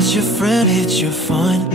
since your friend hit your phone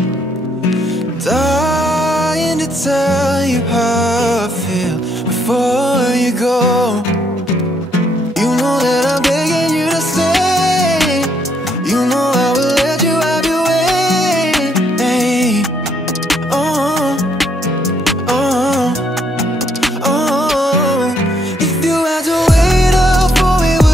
Dying to tell you how I feel before you go.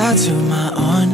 out to my own.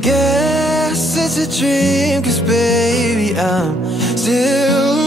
Guess it's a dream Cause baby I'm still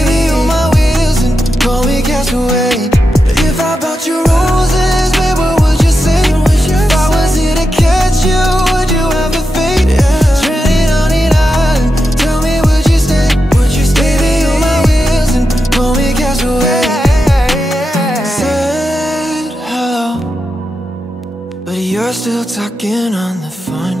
talking on the phone.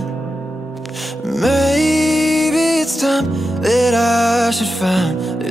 Maybe it's time that I should find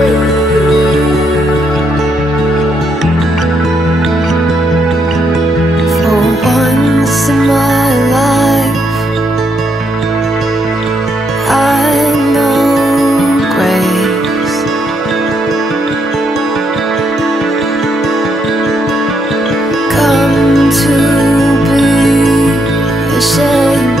ashamed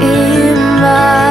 in my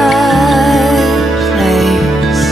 place.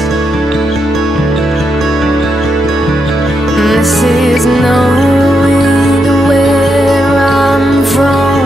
This is knowing where I'm from,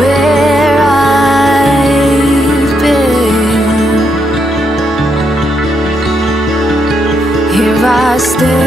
where I've been. Here I stay.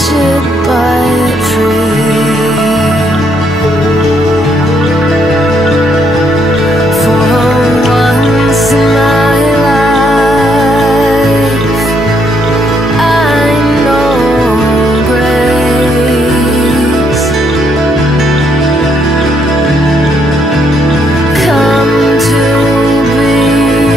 谢。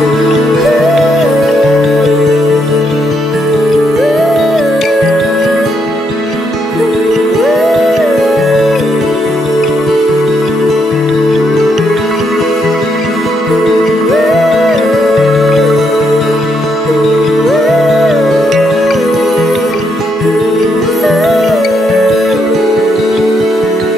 you.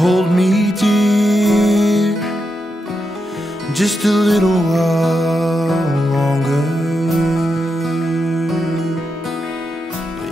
Hold me dear, just a little while longer.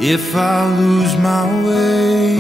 If I lose my way,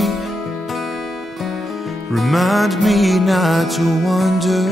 remind me not to wonder.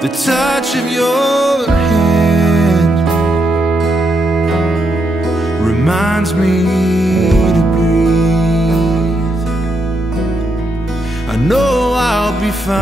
The touch of your hand reminds me be fine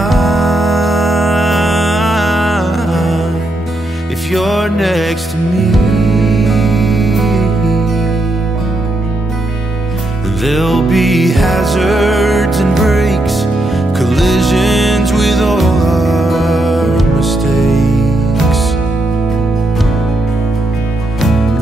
if you're next to me. There'll be hazards and breaks, collisions with all our mistakes.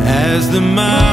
As the miles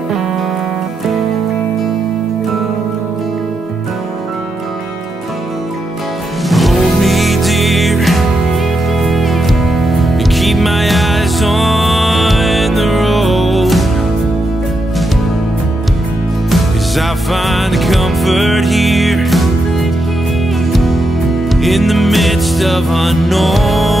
the midst of unknown.